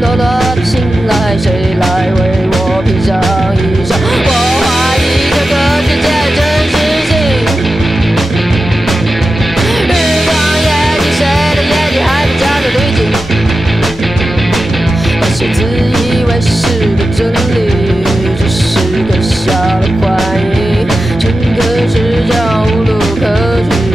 多落的心态谁来慰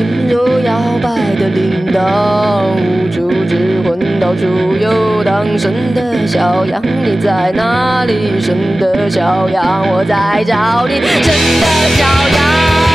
心如摇摆的铃铛，无处之魂到处游荡。神的小羊，你在哪里？神的小羊，我在找你。神的小羊。